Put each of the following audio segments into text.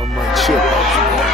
I might chip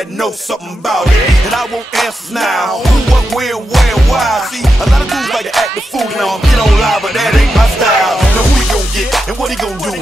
that knows something about it. And I want answers now. Who, what, where, where, why? See, a lot of dudes like to act the fool now. Get on live, but that ain't my style. Now who he gon' get and what he gon' do?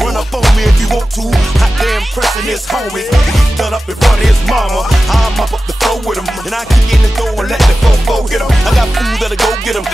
Run up on me if you want to. Hot damn pressing his homies. He's done up in front of his mama. I'm up up the floor with him. And I kick in the door and let the fofo get him. I got fools that'll go get him.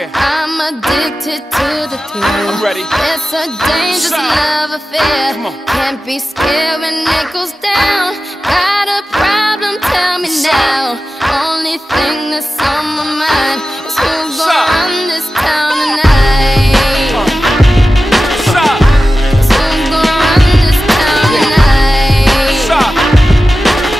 Yeah. I'm addicted to the thrill. I'm ready. It's a dangerous Shout. love affair. Can't be scared when it goes down. Got a problem? Tell me now. Only thing that's on my mind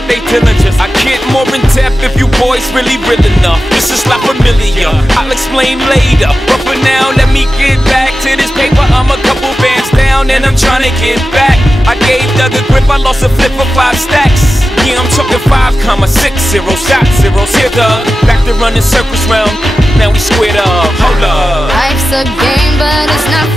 with they diligence. I get more in depth if you boys really real enough. This is not familiar, I'll explain later. But for now, let me get back to this paper. I'm a couple bands down and I'm trying to get back. I gave Doug a grip, I lost a flip for five stacks. Yeah, I'm talking five comma six zero shot zeros here, Doug. Back to running circles round. Now we squared up. Hold up. Life's a game, but it's not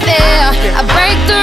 fair. I break the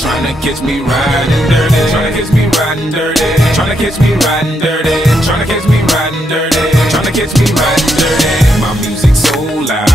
trying to catch me riding dirty. Trying to catch me riding dirty. Trying to catch me riding dirty. Trying to catch me riding dirty. Trying to catch me riding dirty. My music so loud,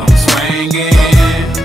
I'm swinging.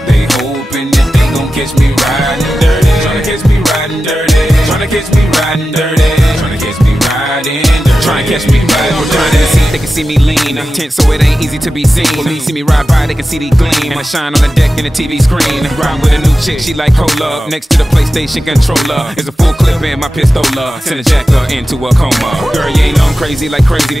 They hoping that they gon' catch me riding dirty. Trying to catch me riding dirty. Trying to catch me riding dirty. Trying to catch me riding. Trying to catch me riding they can see me lean. Tense, so it ain't easy to be seen. Police see me ride by, they can see the gleam. I shine on the deck in the TV screen. Ride with a new chick, she like cola. Next to the PlayStation controller is a full clip in my pistola. Send a jacker into a coma. Girl, you ain't on crazy like Krayzie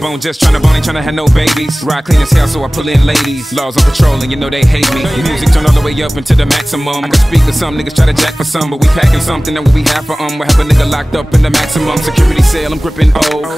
Bone. Just tryna bone, ain't tryna have no babies. Ride clean as hell, so I pull in ladies. Laws on patrol, and you know they hate me. Music turn all the way up into the maximum. I can speak to some niggas try to jack for some, but we packing something that we have for um. We have a nigga locked up in the maximum security cell. I'm gripping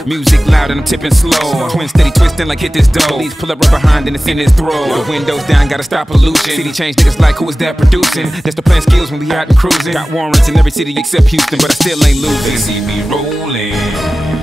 Music loud and I'm tipping slow. Twin steady twisting like hit this dough. Police pull up right behind and it's in his throat. The windows down, gotta stop pollution. City change niggas like who is that producing? That's the plan skills when we out and cruising. Got warrants in every city except Houston, but I still ain't They losing. see me rolling,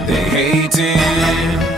they hating,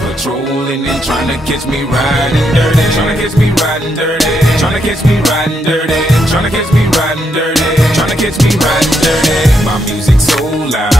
patrolling and trying to catch me riding dirty. Trying to catch me riding dirty. Trying to catch me riding dirty. Trying to catch me riding dirty. Trying to catch me riding dirty. My music so loud,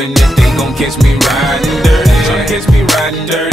hoping that they gon' catch me riding dirty. Trying to catch me riding dirty.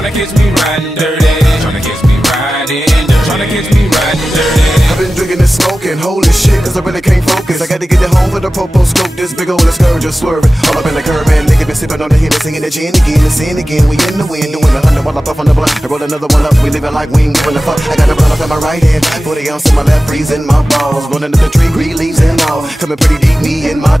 Trying to catch me riding dirty. Trying to catch me riding dirty. Trying to catch me riding dirty. I've been drinking and smoking, holy shit, cause I really can't focus. I gotta get it home for the popo scope, this big old scourge just swerving. All up in the curb, man, nigga been sipping on the hit and singing the gin again and sin again. We in the wind, doing a hundred while I puff on the blunt. I roll another one up, we living like we ain't giving a fuck. I got a blunt up in my right hand, 40 ounce in my left, freezing my balls. Running up the tree, green leaves and all. Coming pretty deep, me and my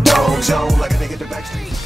dogs, yo, like a nigga the back street.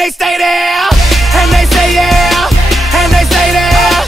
They stay there, and they say yeah, and they stay there.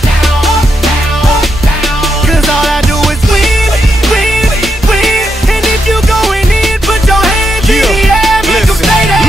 Cause all I do is win, win, win. And if you going in, put your hands in the air, make 'em stay there.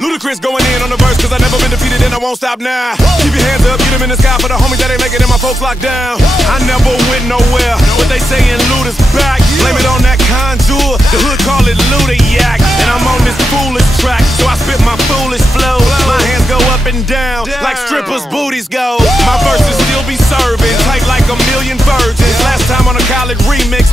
Luda, Ludacris going in on the verse, cause I never been defeated and I won't stop now. Keep your hands up, get them in the sky for the homies that ain't making it, and my folks locked down. I never went nowhere, what they saying Luda's back. Blame it on that Conjure, the hood call it Luda Yak. I'm on this foolish track, so I spit my foolish flow. My hands go up and down, like strippers' booties go. My verses still be serving, tight like a million virgins. Last time on a Khaled remix,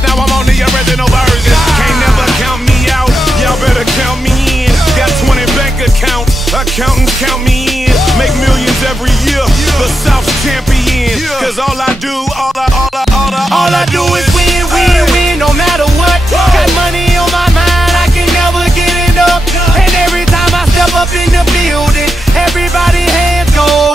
now I'm on the original version. Ah. Can't never count me out, y'all better count me in. Got 20 bank accounts, accountants count me in. Make millions every year, the South's 10.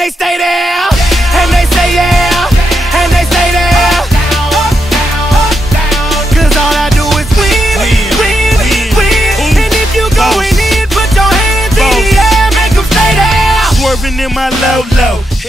They stay there, and they say yeah, and they stay there. Cause all I do is win, win, win. And if you going in, put your hands in the air, make stay there. Swerving in my low low.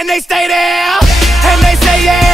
and they stay there, and they say yeah.